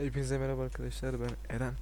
Hepinize merhaba arkadaşlar ben Eren.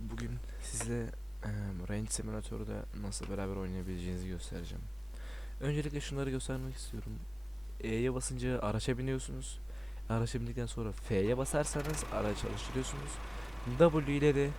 Bugün size e, Range Simulator'da nasıl beraber oynayabileceğinizi göstereceğim. Öncelikle şunları göstermek istiyorum. E'ye basınca araça biniyorsunuz. Araça bindikten sonra F'ye basarsanız araç çalıştırıyorsunuz. W ileri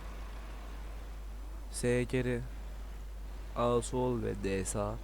S geri A sol ve D sağ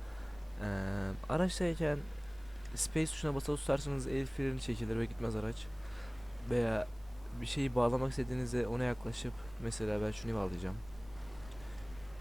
e, Araçtayken Space tuşuna basılı tutarsanız el freni çekilir ve gitmez araç. Veya bir şeyi bağlamak istediğinizde ona yaklaşıp mesela ben şunu bağlayacağım.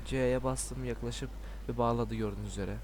C'ye bastım yaklaşıp ve bağladı gördüğünüz üzere.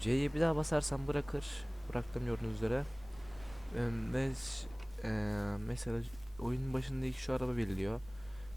C'ye bir daha basarsam bırakır. Bıraktım gördüğünüz üzere. Ve eee, mesela oyunun başında ilk şu araba belirliyor.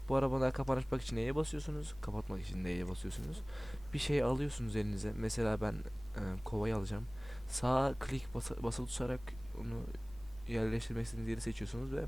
Bu arabadan kapatmak için E'ye basıyorsunuz. Kapatmak için de E'ye basıyorsunuz. Bir şey alıyorsunuz elinize. Mesela ben eee, kovayı alacağım. Sağ klik basa- basılı tutarak onu yerleştirmek istediğiniz yeri seçiyorsunuz ve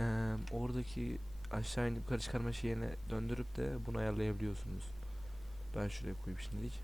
eee, oradaki aşağı inip yukarı çıkarma şeyine döndürüp de bunu ayarlayabiliyorsunuz. Ben şuraya koyayım şimdilik.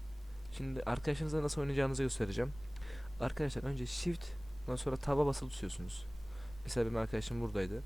Şimdi arkadaşınızla nasıl oynayacağınızı göstereceğim. Arkadaşlar önce shift ondan sonra tab'a basılı tutuyorsunuz. Mesela benim arkadaşım buradaydı.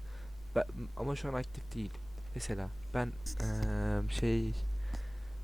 Ben, ama şu an aktif değil. Mesela ben eee, şey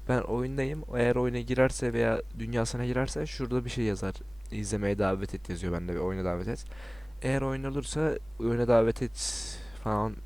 ben oyundayım. Eğer oyuna girerse veya dünyasına girerse şurada bir şey yazar. İzlemeye davet et yazıyor bende oyuna davet et. Eğer oyun olursa oyuna davet et falan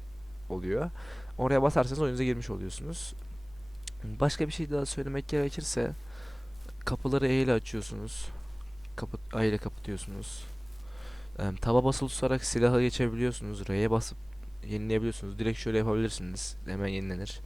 oluyor. Oraya basarsanız oyunuza girmiş oluyorsunuz. Başka bir şey daha söylemek gerekirse kapıları E açıyorsunuz. Kapı, A kapatıyorsunuz. Em, taba basılı tutarak silaha geçebiliyorsunuz. R'ye basıp yenileyebiliyorsunuz. Direkt şöyle yapabilirsiniz. Hemen yenilenir.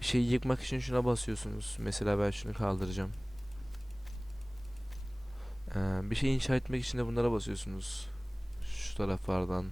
Bir şeyi yıkmak için şuna basıyorsunuz. Mesela ben şunu kaldıracağım. Ee, bir şey inşa etmek için de bunlara basıyorsunuz. Şu taraflardan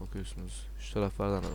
bakıyorsunuz. Şu taraflardan da